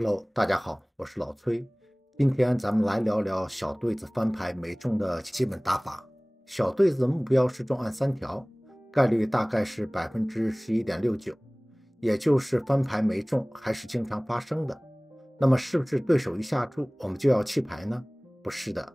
Hello，大家好，我是老崔。今天咱们来聊聊小对子翻牌没中的基本打法。小对子的目标是中按三条，概率大概是百分之十一点六九，也就是翻牌没中还是经常发生的。那么是不是对手一下注我们就要弃牌呢？不是的，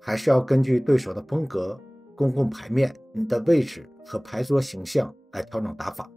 还是要根据对手的风格、公共牌面、你的位置和牌桌形象来调整打法。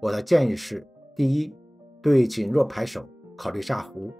我的建议是：第一，对紧弱牌手。考虑炸胡。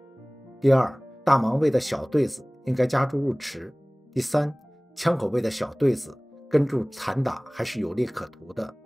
第二，大盲位的小对子应该加注入池。第三，枪口位的小对子跟住残打还是有利可图的。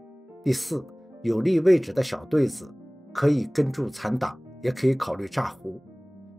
第四，有利位置的小对子可以跟住残打，也可以考虑炸胡。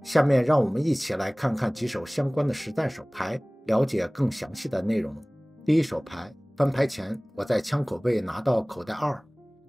下面让我们一起来看看几手相关的实战手牌，了解更详细的内容。第一手牌，翻牌前我在枪口位拿到口袋二，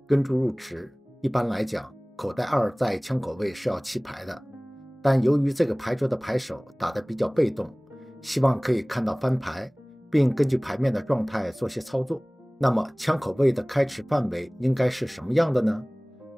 跟住入池。一般来讲。口袋二在枪口位是要弃牌的，但由于这个牌桌的牌手打得比较被动，希望可以看到翻牌，并根据牌面的状态做些操作。那么枪口位的开池范围应该是什么样的呢？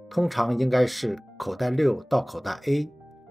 通常应该是口袋六到口袋 A，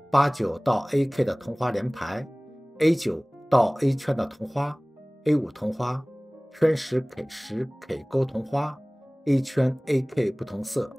八九到 A K 的同花连牌，A 九到 A 圈的同花，A 五同花，圈十 K 十 K 勾同花，A 圈 A K 不同色。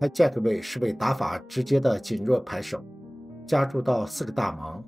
Jack 位是为打法直接的紧弱牌手，加注到四个大盲。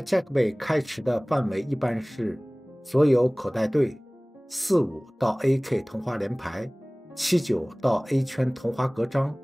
Jack 位开池的范围一般是所有口袋队四五到 A K 同花连牌，七九到 A 圈同花格张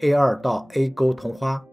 ，A 二到 A 勾同花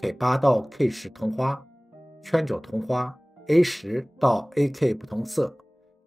，K 八到 K 十同花，圈九同花，A 十到 A K 不同色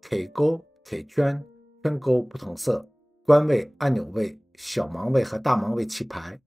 ，K 勾 K 圈圈勾不同色，官位按钮位。小盲位和大盲位弃牌，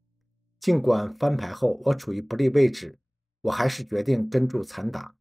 尽管翻牌后我处于不利位置，我还是决定跟住残打。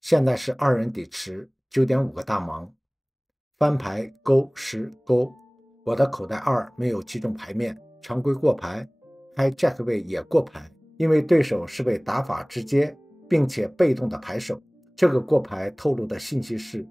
现在是二人底池，九点五个大盲，翻牌勾十勾，我的口袋二没有击中牌面，常规过牌。开 Jack 位也过牌，因为对手是位打法直接并且被动的牌手。这个过牌透露的信息是，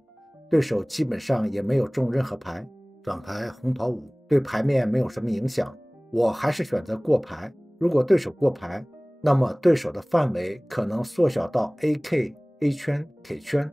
对手基本上也没有中任何牌。转牌红桃五。对牌面没有什么影响，我还是选择过牌。如果对手过牌，那么对手的范围可能缩小到 A K A 圈 K 圈，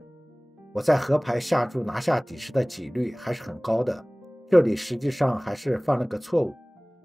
我在河牌下注拿下底池的几率还是很高的。这里实际上还是犯了个错误，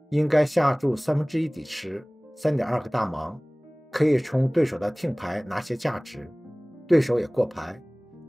应该下注三分之一底池，三点二个大盲，可以从对手的听牌拿些价值。对手也过牌，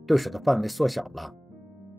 对手的范围缩小了。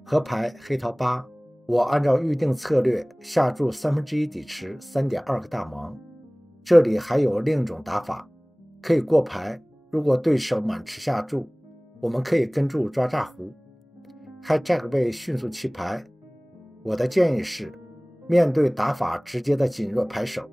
河牌黑桃八。我按照预定策略下注三分之一底池，三点二个大盲。这里还有另一种打法，可以过牌。如果对手满池下注，我们可以跟注抓炸胡，开 Jack 位迅速弃牌。我的建议是，面对打法直接的紧弱牌手，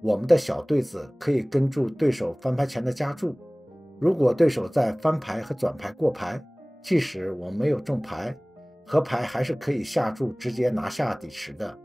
我们的小对子可以跟住对手翻牌前的加注。如果对手在翻牌和转牌过牌，即使我们没有中牌。合牌还是可以下注直接拿下底池的。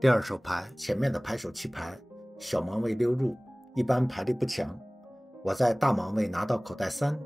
第二手牌前面的牌手弃牌，小盲位溜入，一般牌力不强。我在大盲位拿到口袋三，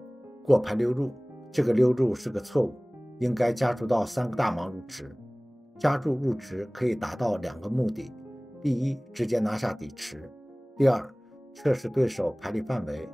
过牌溜入，这个溜入是个错误，应该加注到三个大盲入池。加注入池可以达到两个目的：第一，直接拿下底池；第二，测试对手牌力范围。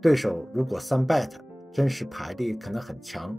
对手如果三 bet，真实牌力可能很强；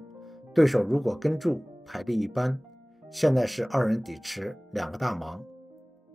对手如果跟注。牌力一般，现在是二人底池，两个大盲，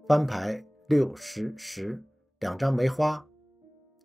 翻牌六十十，两张梅花，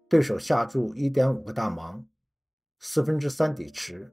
对手下注一点五个大盲，四分之三底池。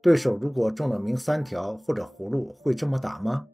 对手如果中了明三条或者葫芦，会这么打吗？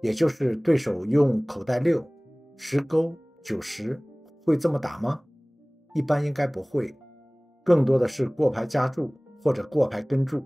也就是对手用口袋六十勾九十，会这么打吗？一般应该不会，更多的是过牌加注或者过牌跟注。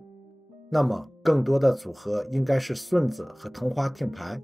那么更多的组合应该是顺子和藤花听牌，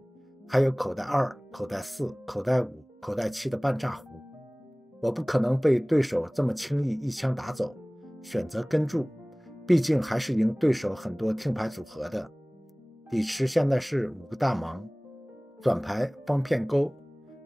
还有口袋二、口袋四、口袋五、口袋七的半炸胡。我不可能被对手这么轻易一枪打走，选择跟注，毕竟还是赢对手很多听牌组合的。底池现在是五个大盲，转牌方片勾，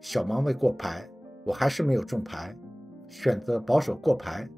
小盲未过牌，我还是没有中牌，选择保守过牌，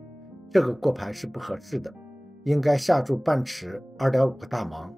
这个过牌是不合适的。应该下注半池二点五个大盲，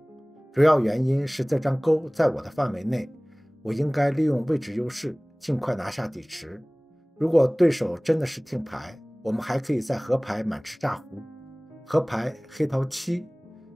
主要原因是这张勾在我的范围内，我应该利用位置优势尽快拿下底池。如果对手真的是听牌，我们还可以在河牌满池炸胡，河牌黑桃七，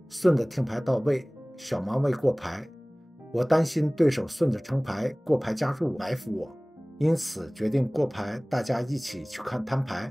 顺着听牌到位，小盲位过牌。我担心对手顺着成牌过牌加注埋伏我，因此决定过牌，大家一起去看摊牌。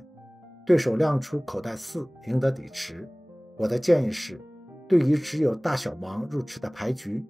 对手亮出口袋四，赢得底池。我的建议是，对于只有大小盲入池的牌局，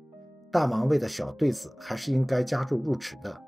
大盲位的小对子还是应该加注入池的。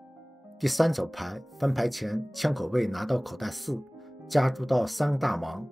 第三手牌翻牌前，枪口位拿到口袋四。加注到三个大盲，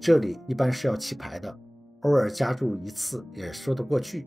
这里一般是要弃牌的，偶尔加注一次也说得过去。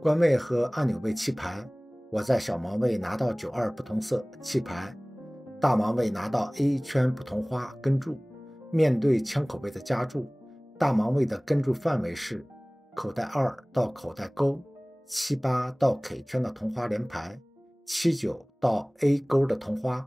官位和按钮位弃牌，我在小盲位拿到九二不同色弃牌，大盲位拿到 A 圈不同花跟注。面对枪口位的加注，大盲位的跟注范围是口袋二到口袋勾，七八到 K 圈的同花连牌，七九到 A 勾的同花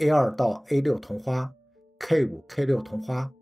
，A 二到 A 六同花。K 五、K 六同花，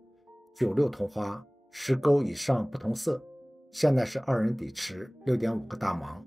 九六同花，十勾以上不同色。现在是二人底池，六点五个大盲。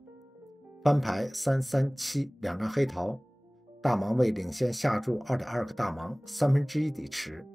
翻牌三三七，两张黑桃，大盲位领先下注二点二个大盲，三分之一底池。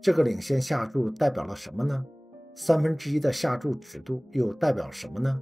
这个领先下注代表了什么呢？三分之一的下注尺度又代表什么呢？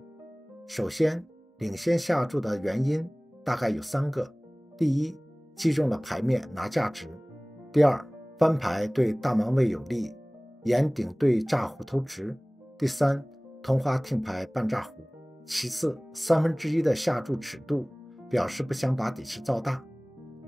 首先，领先下注的原因大概有三个：第一，击中了牌面拿价值；第二，翻牌对大盲位有利，眼顶对炸胡偷池。第三，同花听牌半炸胡。其次，三分之一的下注尺度表示不想把底池造大。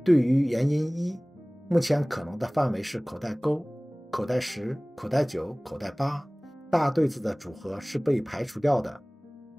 对于原因一，目前可能的范围是口袋勾、口袋十、口袋九、口袋八，大对子的组合是被排除掉的。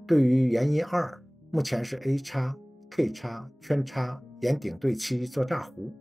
对于原因二，目前是 A 叉、K 叉、圈叉沿顶对七做炸胡。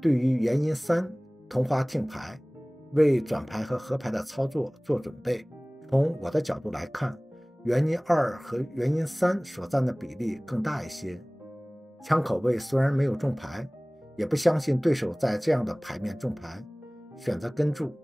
对于原因三。同花听牌，为转牌和合牌的操作做准备。从我的角度来看，原因二和原因三所占的比例更大一些。枪口位虽然没有中牌，也不相信对手在这样的牌面中牌，选择跟注。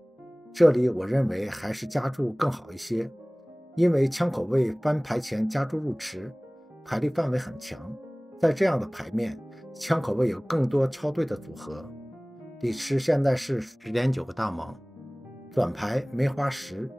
这里我认为还是加注更好一些，因为枪口位翻牌前加注入池，牌力范围很强。在这样的牌面，枪口位有更多超对的组合。底池现在是十点九个大盲，转牌梅花十，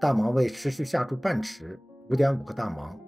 大盲位持续下注半池，五点五个大盲。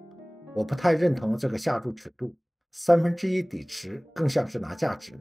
我不太认同这个下注尺度，三分之一底池更像是拿价值。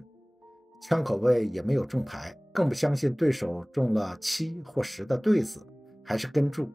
枪口位也没有中牌，更不相信对手中了七或十的对子，还是跟注。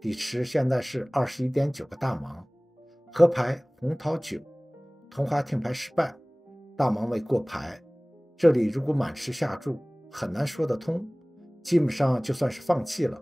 底池现在是二十一点九个大盲，合牌红桃九，同花听牌失败，大盲位过牌。这里如果满池下注，很难说得通，基本上就算是放弃了。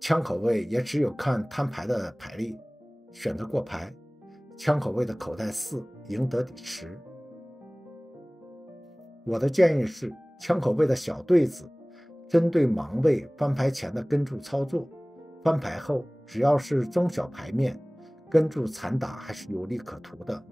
枪口位也只有看摊牌的牌力，选择过牌。枪口位的口袋四赢得底池。我的建议是，枪口位的小对子，针对盲位翻牌前的跟注操作，翻牌后只要是中小牌面，跟注残打还是有利可图的。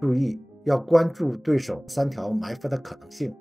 注意。要关注对手三条埋伏的可能性。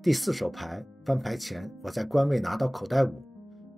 第四手牌翻牌前，我在官位拿到口袋五，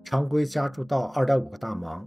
常规加注到二点五个大盲，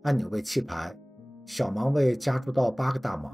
按钮位弃牌，小盲位加注到八个大盲。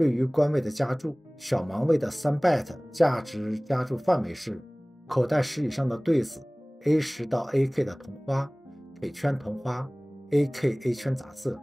对于官位的加注，小盲位的三 bet 价值加注范围是口袋十以上的对子，A 十到 AK 的同花，K 圈同花，AK A 圈杂色。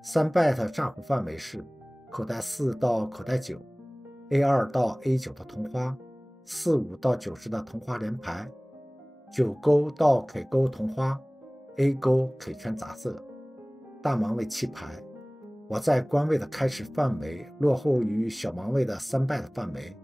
三 bet 炸胡范围是。口袋四到口袋九，A 二到 A 九的同花，四五到九十的同花连牌，九勾到 K 勾同花，A 勾 K 圈杂色，大盲位弃牌。我在官位的开始范围落后于小盲位的三败的范围，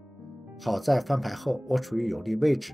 好在翻牌后我处于有利位置，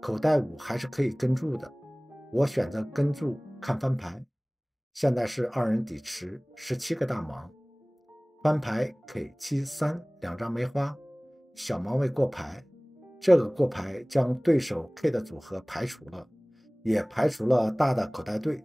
口袋五还是可以跟注的，我选择跟注看翻牌。现在是二人底池，十七个大盲。翻牌 K 七三两张梅花，小盲位过牌，这个过牌将对手 K 的组合排除了，也排除了大的口袋队，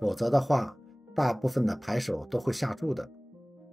否则的话，大部分的牌手都会下注的。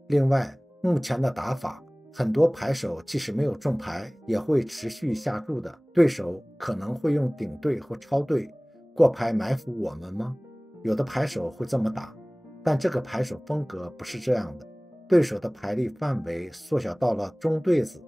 另外，目前的打法，很多牌手即使没有中牌，也会持续下注的。对手可能会用顶对或超对过牌埋伏我们吗？有的牌手会这么打，但这个牌手风格不是这样的。对手的牌力范围缩小到了中对子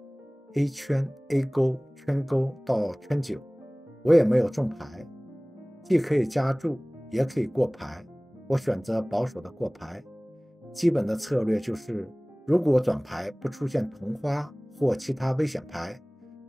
，A 圈、A 勾、圈勾到圈九，我也没有中牌，既可以加注，也可以过牌。我选择保守的过牌。基本的策略就是，如果转牌不出现同花或其他危险牌，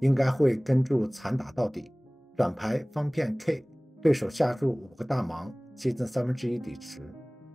应该会跟注残打到底。转牌方片 K，对手下注五个大盲，接近三分之一底池。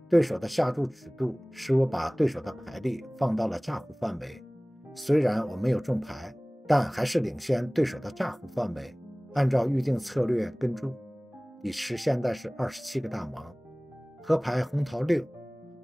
对手的下注尺度使我把对手的牌力放到了炸胡范围。虽然我没有中牌，但还是领先对手的炸胡范围。按照预定策略跟注，底池现在是二十七个大盲。河牌红桃六，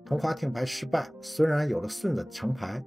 同花听牌失败，虽然有了顺子成牌，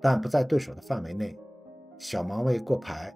但不在对手的范围内。小盲位过牌，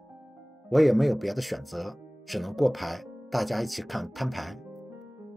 我也没有别的选择，只能过牌。大家一起看摊牌。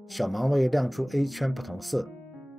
小盲位亮出 A 圈不同色。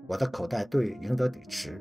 我的口袋对赢得底池。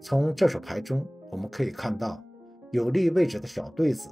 从这手牌中，我们可以看到有利位置的小对子，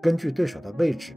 根据对手的位置，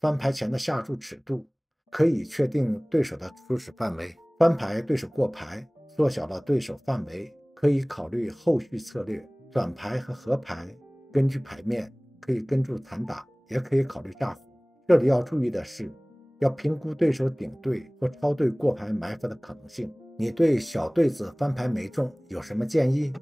翻牌前的下注尺度，可以确定对手的初始范围。翻牌对手过牌，缩小了对手范围，可以考虑后续策略。转牌和合牌，根据牌面可以跟住残打，也可以考虑炸胡。这里要注意的是，要评估对手顶对或超对过牌埋伏的可能性。你对小对子翻牌没中有什么建议？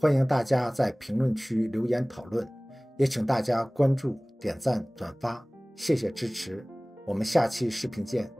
欢迎大家在评论区留言讨论，也请大家关注、点赞、转发，谢谢支持，我们下期视频见。